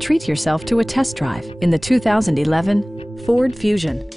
Treat yourself to a test drive in the 2011 Ford Fusion.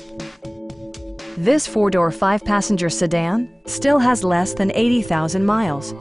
This four-door, five-passenger sedan still has less than 80,000 miles.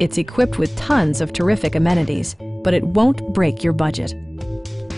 It's equipped with tons of terrific amenities, but it won't break your budget.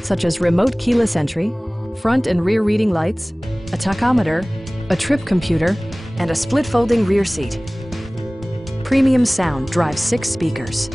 Such as remote keyless entry, front and rear reading lights, a tachometer, a trip computer, and a split folding rear seat. Premium sound drives six speakers,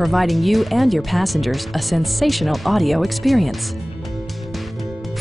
providing you and your passengers a sensational audio experience.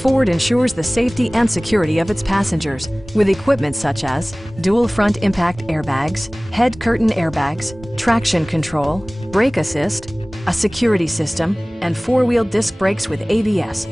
Ford ensures the safety and security of its passengers with equipment such as dual front impact airbags, head curtain airbags, traction control, brake assist, a security system, and four-wheel disc brakes with ABS.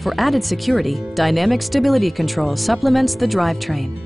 For added security, Dynamic Stability Control supplements the drivetrain.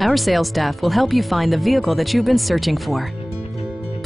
Our sales staff will help you find the vehicle that you've been searching for.